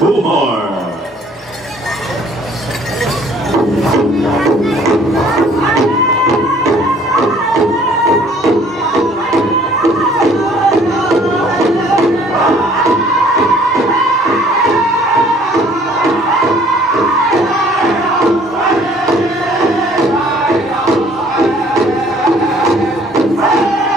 Bullhorn.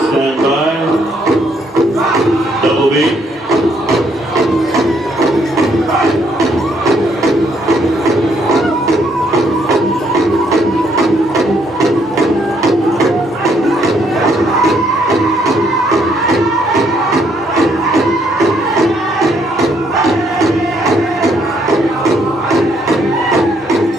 Northern Cree,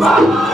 Hey!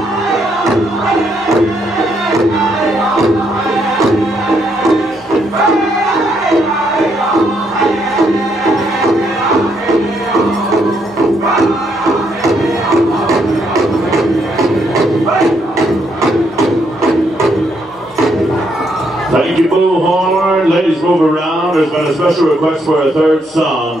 Around. There's been a special request for a third song.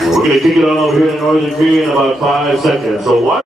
We're going to kick it on over here to Northern Cree in about five seconds. So watch.